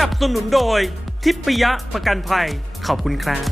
นับสนุนโดย ทิพยะประกันภัย ขอบคุณครับ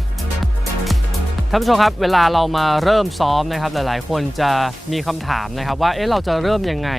ท่านผู้ชมครับ เวลาเรามาเริ่มซ้อมนะครับ หลายๆ คนจะมีคำถามนะครับว่า เอ๊ะ เราจะเริ่มยังไง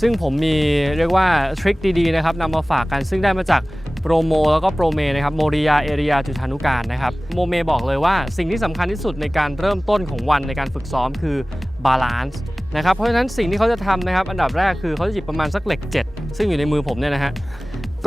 ซึ่งผมมีเรียกว่าทริคดี ๆ นะครับนำมาฝากกัน ซึ่งได้มาจากโปรโมแล้วก็โปรเมนะครับโมริยาเอริยาจุธานุการนะครับโมเมบอกเลยว่าสิ่งที่สำคัญที่สุดในการเริ่มต้นของวันในการฝึกซ้อมคือบาลานซ์นะครับเพราะฉะนั้นสิ่งที่เขาจะทำนะครับ อันดับแรกคือเขาจะหยิบประมาณสักเหล็ก 7 ซึ่งอยู่ในมือผมเนี่ยนะฮะ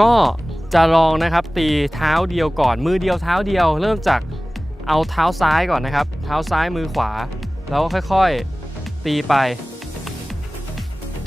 ก็ จะลองนะครับตีเท้าเดียวก่อน มือเดียวเท้าเดียว เริ่มจากเอาเท้าซ้ายก่อนนะครับ เท้าซ้ายมือขวา แล้วก็ค่อยๆตีไป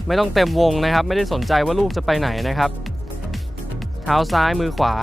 ไม่ต้องเต็มวงนะครับ ไม่ได้สนใจว่าลูกจะไปไหนนะครับ เท้าซ้ายมือขวา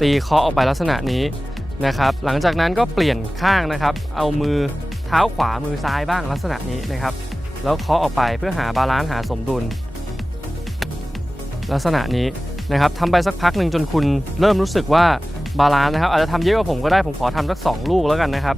ตีเคาะออกไปลักษณะนี้นะครับ หลังจากนั้นก็เปลี่ยนข้างนะครับ เอามือเท้าขวามือซ้ายบ้างลักษณะนี้นะครับ แล้วเคาะออกไปเพื่อหาบาลานซ์หาสมดุล ลักษณะนี้นะครับทำไปสักพักหนึ่งจนคุณเริ่มรู้สึกว่าบาลานซ์นะครับอาจจะทำเยอะกว่าผมก็ได้ผมขอทำสัก 2 ลูกแล้วกันนะครับ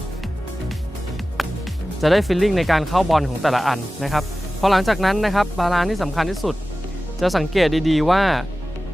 จะได้ฟิลลิ่งในการเข้าบอลของแต่ละอันนะครับพอหลังจากนั้นนะครับบาลานซ์ที่สำคัญที่สุด จะสังเกตดีๆว่า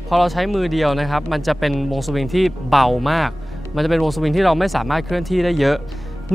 พอเราใช้มือเดียวนะครับ มันจะเป็นวงสวิงที่เบามาก มันจะเป็นวงสวิงที่เราไม่สามารถเคลื่อนที่ได้เยอะ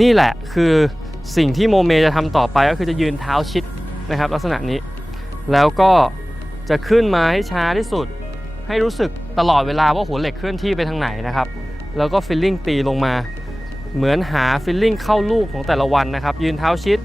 นี่แหละคือสิ่งที่โมเมจะทำต่อไปก็คือจะยืนเท้าชิดนะครับ ลักษณะนี้แล้วก็ จะขึ้นมาให้ช้าที่สุด ให้รู้สึกตลอดเวลาว่าหัวเหล็กเคลื่อนที่ไปทางไหนนะครับ แล้วก็ฟิลลิ่งตีลงมา เหมือนหาฟิลลิ่งเข้าลูกของแต่ละวันนะครับ ยืนเท้าชิด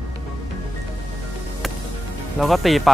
แล้วก็ตีไป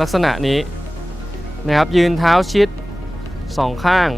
ลักษณะนี้นะครับ ยืนเท้าชิดสองข้าง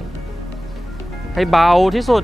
ให้เบาที่สุด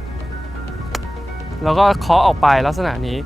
แล้วก็เคาะออกไปลักษณะนี้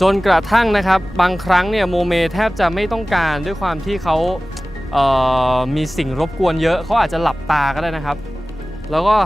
จนกระทั่งนะครับบางครั้งเนี่ยโมเมแทบจะไม่ต้องการด้วยความที่เขา มีสิ่งรบกวนเยอะเขาอาจจะหลับตาก็ได้นะครับ แล้วก็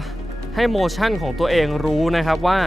ให้โมชั่นของตัวเองรู้นะครับว่า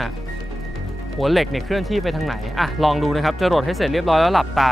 หัวเหล็กเนี่ยเคลื่อนที่ไปทางไหนอะลองดูนะครับจะรดให้เสร็จเรียบร้อยแล้วหลับตา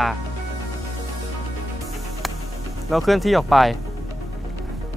แล้วเคลื่อนที่ออกไป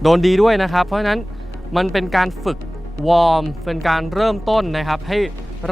โดนดีด้วยนะครับ เพราะฉะนั้นมันเป็นการฝึกวอร์มเป็นการเริ่มต้นนะครับ ให้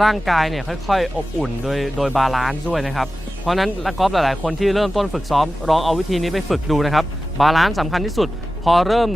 ร่างกายเนี่ยค่อยๆ อบอุ่นโดยโดยบาลานซ์ด้วยนะครับ เพราะฉะนั้นนักกอล์ฟหลายๆ คนที่เริ่มต้นฝึกซ้อมลองเอาวิธีนี้ไปฝึกดูนะครับ บาลานซ์สำคัญที่สุด พอเริ่ม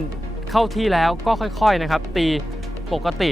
เข้าที่แล้วก็ค่อยๆนะครับ ตีปกติ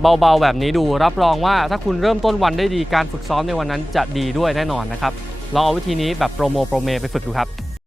เบาๆแบบนี้ดูรับรองว่าถ้าคุณเริ่มต้นวันได้ดีการฝึกซ้อมในวันนั้นจะดีด้วยแน่นอนนะครับลองเอาวิธีนี้แบบโปรโมโปรเมไปฝึกดูครับ